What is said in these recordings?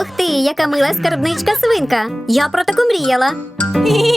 Ух ти, яка мила скарбничка свинка. Я про таку мріяла.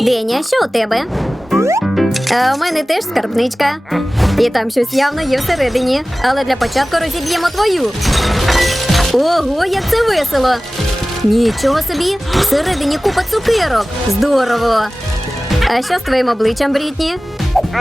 Деня, що у тебе? А у мене теж скарбничка. І там щось явно є всередині. Але для початку розіб'ємо твою. Ого, як це весело! Нічого собі! Всередині купа цукерок. Здорово! А що з твоїм обличчям, Брітні?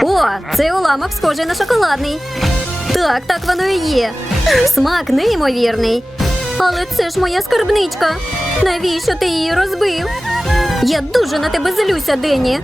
О, цей уламок схожий на шоколадний. Так, так воно і є. Смак неймовірний. Але це ж моя скарбничка. Навіщо ти її розбив? Я дуже на тебе злюся, Дені.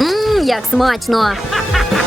Мм, як смачно.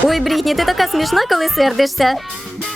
Ой, Брітні, ти така смішна, коли сердишся.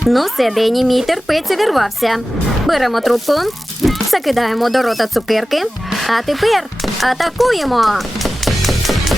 Ну, все, Дені, мій терпець увірвався. Беремо трубку, закидаємо до рота цукерки. А тепер атакуємо.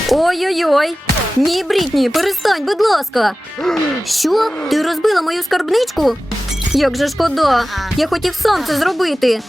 Ой-ой-ой. Ні, Брітні, перестань, будь ласка. Що? Ти розбила мою скарбничку? Як же шкода. Я хотів сам це зробити.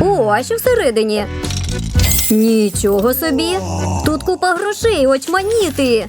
О, а що всередині? Нічого собі. Тут купа грошей, очманіти.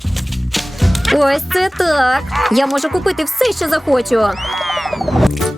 Ось це так. Я можу купити все, що захочу.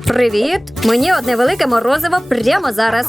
Привіт! Мені одне велике морозиво прямо зараз.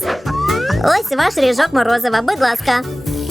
Ось ваш ріжок морозива, будь ласка.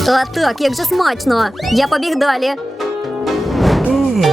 А так, як же смачно! Я побіг далі.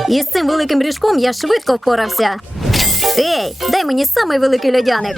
І з цим великим ріжком я швидко впорався. Ей, дай мені самий великий льодяник.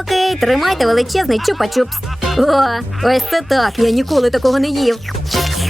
Окей, тримайте величезний чупа-чупс. О, ось це так. Я ніколи такого не їв.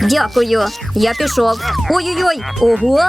Дякую. Я пішов. Ой-ой-ой. Ого.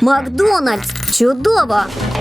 Макдональдс! Чудово!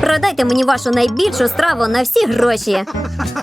Продайте мені вашу найбільшу страву на всі гроші.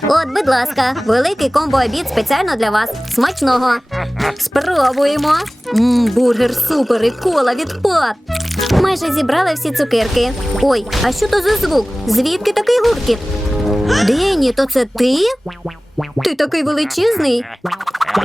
От, будь ласка, великий комбо-обід спеціально для вас. Смачного. Спробуємо. Мм, бургер супер і кола відпад. Майже зібрали всі цукерки. Ой, а що то за звук? Звідки такий гуркіт? Дені, то це ти? Ти такий величезний.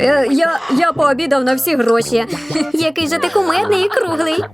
Е, я, я пообідав на всі гроші. Який же ти кумедний і круглий.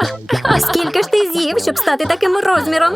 Скільки ж ти з'їв, щоб стати таким розміром?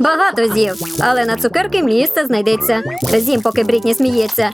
Багато з'їв, але на цукерки місце знайдеться. З'їм, поки Брітні сміється.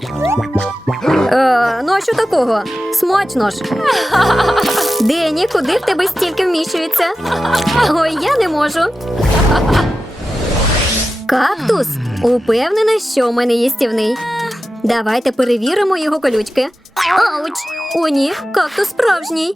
Е, ну а що такого? Смачно ж. Дені, куди в тебе стільки вміщується? Ой, я не можу. Кактус? Упевнена, що у мене їстівний. Давайте перевіримо його колючки. Ауч! О, ні, кактус справжній.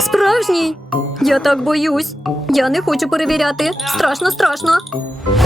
Справжній? Я так боюсь. Я не хочу перевіряти. Страшно, страшно.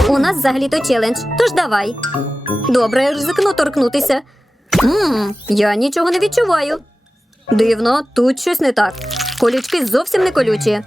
У нас взагалі-то челендж, тож давай. Добре, ризикну торкнутися. Мм, я нічого не відчуваю. Дивно, тут щось не так. Колючки зовсім не колючі.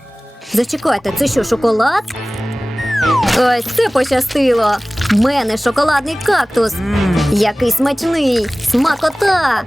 Зачекайте, це що, шоколад? Ось це пощастило. В мене шоколадний кактус. Який смачний! Смакота!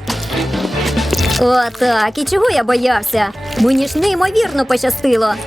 Отак, і чого я боявся? Мені ж неймовірно пощастило.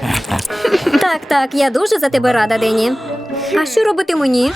Так, так, я дуже за тебе рада, Дені. А що робити мені?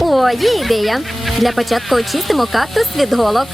О, є ідея. Для початку очистимо кактус від голок.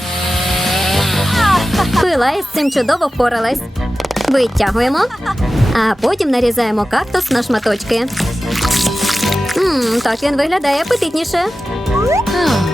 Пила із цим чудово впоралась. Витягуємо, а потім нарізаємо кактус на шматочки. Так він виглядає апетитніше.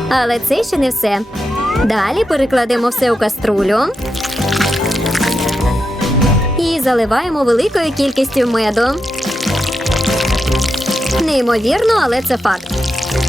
Але це ще не все. Далі перекладемо все у каструлю і заливаємо великою кількістю меду. Неймовірно, але це факт.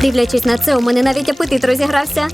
Дивлячись на це, у мене навіть апетит розігрався.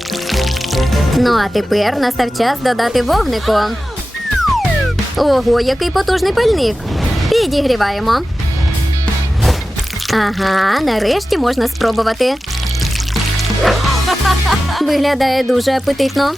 Ну а тепер настав час додати вогнику. Ого, який потужний пальник. Підігріваємо. Ага, нарешті можна спробувати. Виглядає дуже апетитно.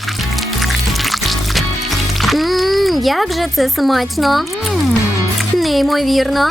Мм, як же це смачно. Неймовірно.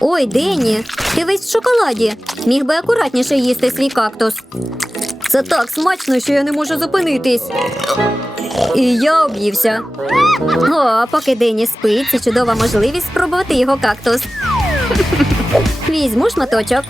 Ой, Денні, ти весь в шоколаді. Міг би акуратніше їсти свій кактус. Це так смачно, що я не можу зупинитись. І я об'ївся. О, поки Денні спить, це чудова можливість спробувати його кактус. Візьму шматочок,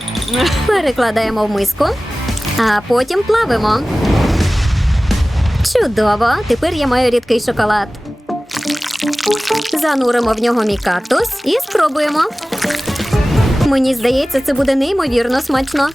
перекладаємо в миску, а потім плавимо. Чудово! Тепер я маю рідкий шоколад. Зануримо в нього мій кактус і спробуємо. Мені здається, це буде неймовірно смачно.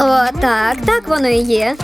О, так, так воно і є.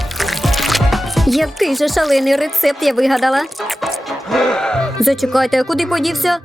Який же шалений рецепт я вигадала. Зачекайте, куди подівся?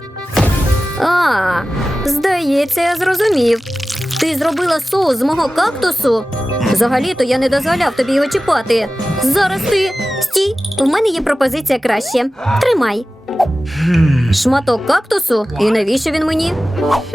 А, здається, я зрозумів. Ти зробила соус з мого кактусу? Взагалі-то я не дозволяв тобі його чіпати. Зараз ти. Стій, у мене є пропозиція краще. Тримай. Шматок кактусу? І навіщо він мені?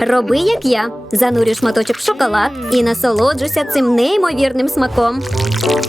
Роби, як я. Занурю шматочок в шоколад і насолоджуйся цим неймовірним смаком.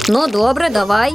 Ну, добре, давай.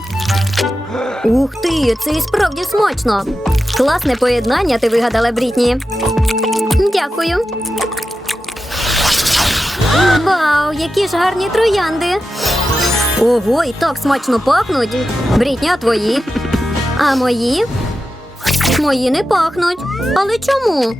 Ух ти, це і справді смачно. Класне поєднання ти вигадала, Брітні. Дякую. Вау, які ж гарні троянди. Ого, і так смачно пахнуть. Брітні, а твої. А мої? Мої не пахнуть. Але чому?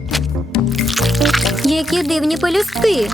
Які дивні пелюстки.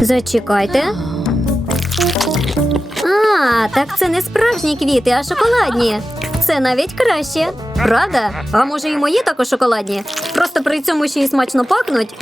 Зачекайте. А, так це не справжні квіти, а шоколадні. Це навіть краще. Правда? А може і мої також шоколадні? Просто при цьому ще й смачно пахнуть.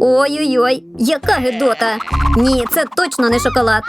Ой-ой-ой, яка гидота. Ні, це точно не шоколад.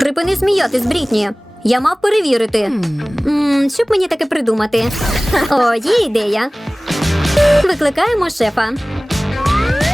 Припини сміятись, Брітні. Я мав перевірити. м щоб мені таке придумати. О, є ідея. Викликаємо шефа.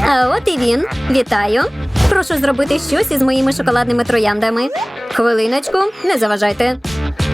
А от і він. Вітаю. Прошу зробити щось із моїми шоколадними трояндами. Хвилиночку, не заважайте.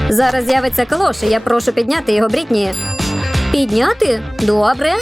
Зараз з'явиться клош, і я прошу підняти його Брітні. Підняти? Добре.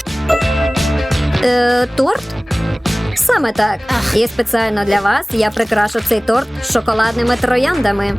Е, торт? Саме так. І спеціально для вас я прикрашу цей торт шоколадними трояндами.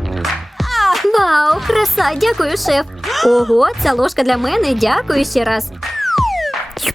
Вау, краса! Дякую, шеф. Ого, ця ложка для мене. Дякую ще раз.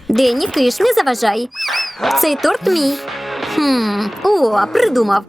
Денні, киш, не заважай. Цей торт мій. Хм, О, придумав.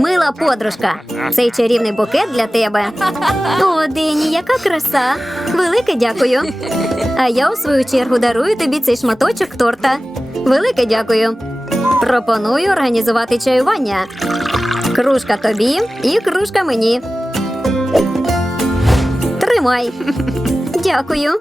Мила подружка, цей чарівний букет для тебе. О, Дені, яка краса! Велике дякую. А я у свою чергу дарую тобі цей шматочок торта. Велике дякую. Пропоную організувати чаювання. Кружка тобі і кружка мені. Тримай. Дякую.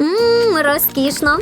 Мм, розкішно.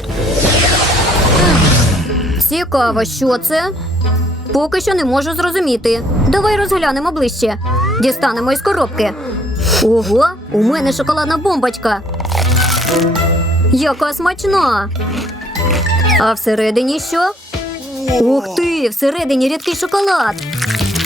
Цікаво, що це? Поки що не можу зрозуміти. Давай розглянемо ближче. Дістанемо із коробки. Ого, у мене шоколадна бомбочка. Яка смачна. А всередині що? Ух ти! Всередині рідкий шоколад.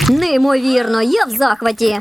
Неймовірно, я в захваті.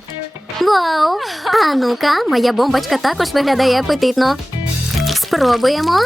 Вау! А ну-ка, моя бомбочка також виглядає апетитно. Спробуємо.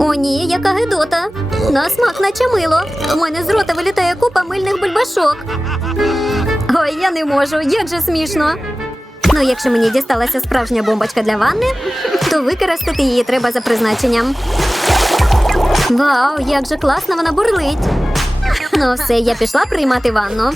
О, ні, яка гидота. На смак наче мило. У мене з рота вилітає купа мильних бульбашок. Ой, я не можу, як же смішно. Ну, якщо мені дісталася справжня бомбочка для ванни, то використати її треба за призначенням. Вау, як же класно вона бурлить. Ну, все, я пішла приймати ванну.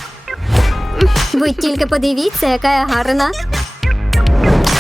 Ви тільки подивіться, яка я гарна.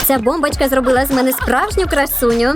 Ця бомбочка зробила з мене справжню красуню.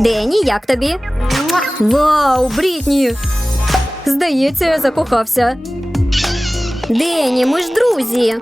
Дені, як тобі? Вау, Брітні! Здається, я закохався. Дені, ми ж друзі.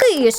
Киш.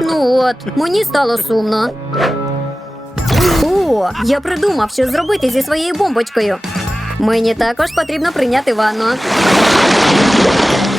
Ну от, мені стало сумно. О, я придумав, що зробити зі своєю бомбочкою. Мені також потрібно прийняти ванну.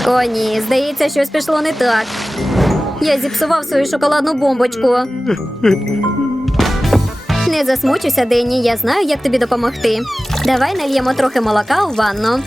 О, ні, здається, щось пішло не так. Я зіпсував свою шоколадну бомбочку. Не засмучуйся, Денні, я знаю, як тобі допомогти. Давай нальємо трохи молока у ванну.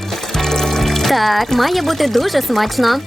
Так, має бути дуже смачно.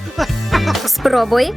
Спробуй.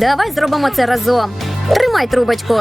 Давай зробимо це разом. Тримай трубочку.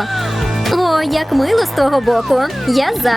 О, як мило з того боку. Я за.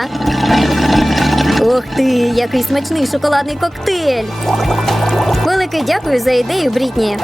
Ух ти, який смачний шоколадний коктейль. Велике дякую за ідею, Брітні.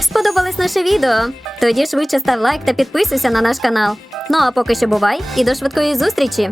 Сподобалось наше відео? Тоді швидше став лайк та підписуйся на наш канал. Ну а поки що бувай і до швидкої зустрічі!